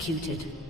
Executed.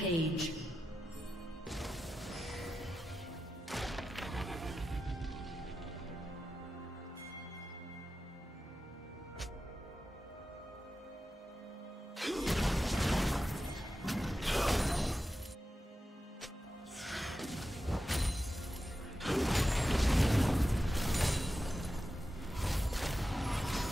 Rampage.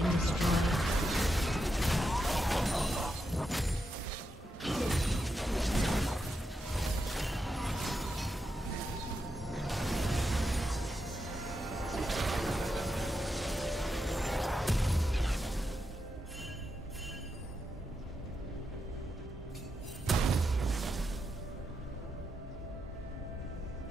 been destroyed.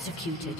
Executed.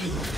Rampage.